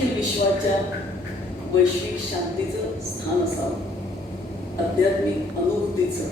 अखिल विश्वाच्या वैश्विक शांतीचं स्थान असावं. आध्यात्मिक अनुभूतीचं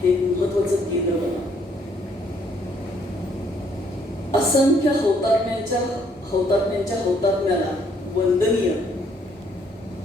हे महत्वाचं केंद्र बना. असंख्य हौतात्म्यांच्या हौतात्म्यांच्या हौतात्म्याला वंदनीय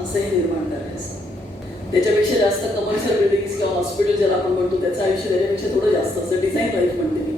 असं हे निर्माण करायचं. त्याच्यापेक्षा जास्त कमर्शियल बिल्डिंग्स किंवा हॉस्पिटल ज्याला आपण म्हणतो त्याचं आयुष्य त्याच्यापेक्षा थोडं जास्त असं डिझाईन लाईफ म्हणते मी.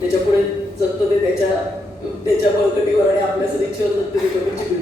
त्याच्या पुढे जगतो ते त्याच्या त्याच्या बळकटीवर आणि आपल्या सदिच्छेवर जगते त्याच्याकडची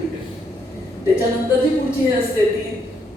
त्याच्यानंतर जी पुढची हे असते ती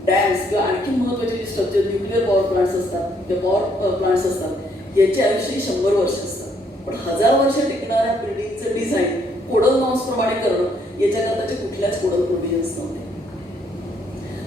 डॅम्स किंवा आणखी महत्त्वाचे जे स्ट्रक्चर न्यूक्लिअर पॉवर प्लांट्स असतात किंवा पॉवर प्लांट्स असतात याचे आयुष्य ही शंभर वर्ष असतात. पण हजार वर्ष टिकणाऱ्या बिल्डिंगचं डिझाईन कोडल नॉर्म्स प्रमाणे करणं याच्याकरताचे कुठल्याच कोडल प्रोव्हिजन्स नव्हते.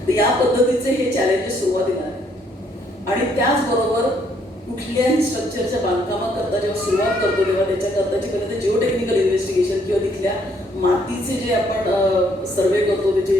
तर या पद्धतीचे हे चॅलेंजेस सुरुवातीला आणि त्याचबरोबर कुठल्याही स्ट्रक्चरच्या बांधकामाकरता जेव्हा सुरुवात करतो तेव्हा त्याच्याकरता पहिले ते जिओ टेक्निकल इन्व्हेस्टिगेशन किंवा तिथल्या मातीचे जे आपण सर्वे करतो त्याचे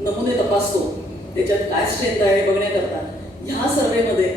नमुने तपासतो त्याच्यात काय स्ट्रेंथ आहे बघण्याकरता ह्या सर्वेमध्ये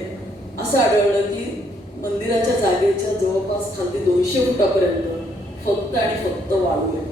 असं आढळलं की मंदिराच्या जागेच्या जवळपास खाली दोनशे फुटापर्यंत फक्त आणि फक्त वाळू आहे.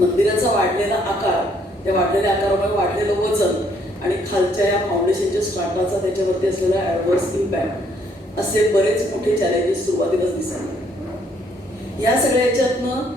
मंदिराचा वाढलेला आकार त्या वाढलेल्या आकारामुळे वाढलेलं वजन आणि खालच्या या फाउंडेशनच्या स्टार्टाचा त्याच्यावरती असलेला ॲडव्हर्स इम्पॅक्ट असे बरेच मोठे चॅलेंजेस सुरुवातीलाच दिसले या सगळ्या याच्यातनं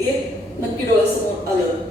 एक नक्की डोळ्यासमोर आलं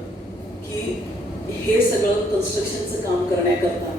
की हे सगळं कन्स्ट्रक्शनचं काम करण्याकरता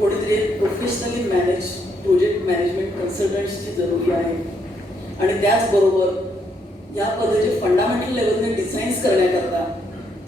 कोणीतरी प्रोफेशनली मॅनेज प्रोजेक्ट मॅनेजमेंट कन्सल्टंट्सची जरुरी आहे. आणि त्याचबरोबर या पद्धतीचे फंडामेंटल लेवलने डिझाईन्स करण्याकरता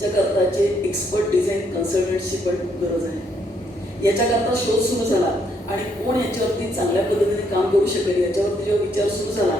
त्याकरताचे एक्सपर्ट डिझाईन कन्सल्टंट्सची पण गरज आहे. याच्याकरता शोध सुरू झाला. आणि कोण याच्यावरती चांगल्या पद्धतीने काम करू शकेल याच्यावरती जेव्हा विचार सुरू झाला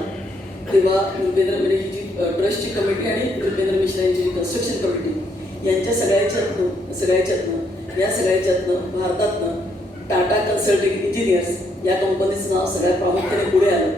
तेव्हा नृपेंद्र म्हणजे ही जी ट्रस्टची कमिटी आणि नृपेंद्र मिश्रा यांची कन्स्ट्रक्शन कमिटी यांच्या सगळ्याच्यातनं सगळ्याच्यातनं या सगळ्याच्यातनं भारतातनं टाटा कन्सल्टिंग इंजिनियर्स या कंपनीचं नाव सगळ्यात प्रामुख्याने पुढे आलं.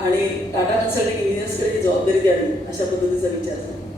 आणि टाटा कन्सल्टिंग इंजिनियर्सकडे ही जबाबदारी द्यावी अशा पद्धतीचा विचार झाला.